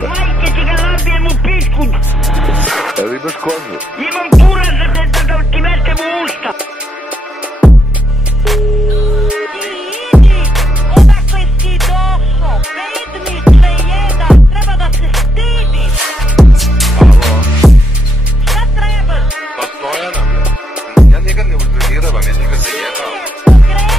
Majke ti ga nabijem u pičku! Evo imaš kozu. Imam kurac da, te,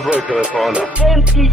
voi telefona. Пенти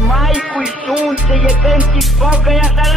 майку и сунце, је пенти Бога, ја да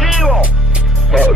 живо.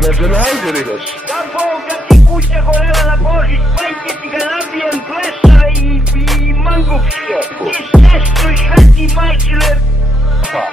Ne ženajde li nas? Da Bog da ti kuća gorela na Božić, i, i mangupske. Ti sestru i. Pa,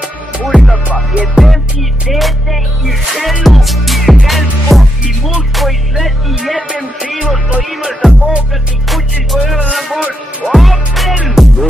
Mustafa, jebem ti dete i ženu i žensko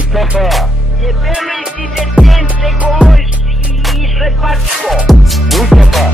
Mustafa, Jebeno i ti detence govoriš i, i slepačko. Mustafa.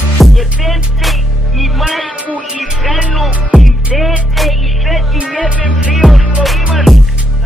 Ti i majku i ženu i dete i sve ti jebem živo što imaš.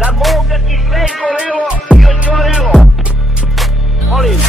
Da Boga ti sve gorelo i očorelo. Molim.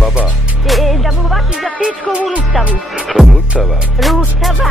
Baba, E, da mu vaši za pičkovu rustavu. Mutava. Rustava.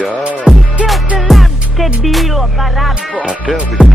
Ja, Teo se ram te bilo, barabo. pa teo bi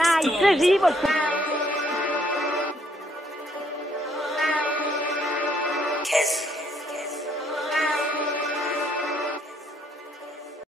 Nice, é viva! Assim.